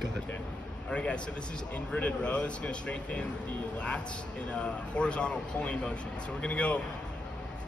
Go ahead. Okay. All right, guys. So this is inverted row. It's going to strengthen the lats in a horizontal pulling motion. So we're going to go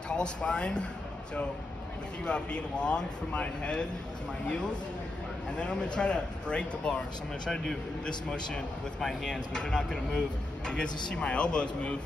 tall spine. So think about being long from my head to my heels. And then I'm going to try to break the bar. So I'm going to try to do this motion with my hands, but they're not going to move. You guys will see my elbows move.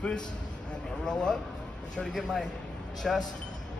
Twist and roll up. I try to get my chest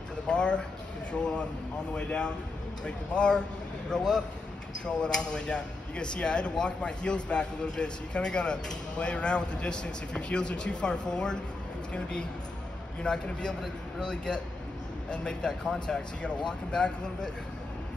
to the bar, control on, on the way down. Break the bar, roll up, control it on the way down. You can see I had to walk my heels back a little bit, so you kind of got to play around with the distance. If your heels are too far forward, it's going to be, you're not going to be able to really get and make that contact. So you got to walk them back a little bit,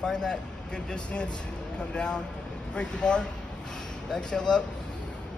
find that good distance, come down, break the bar, exhale up,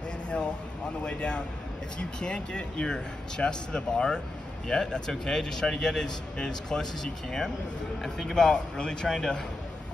inhale on the way down. If you can't get your chest to the bar yet, that's okay. Just try to get as, as close as you can and think about really trying to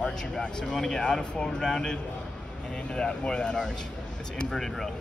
arch your back. So we want to get out of forward rounded and into that more of that arch. It's inverted row.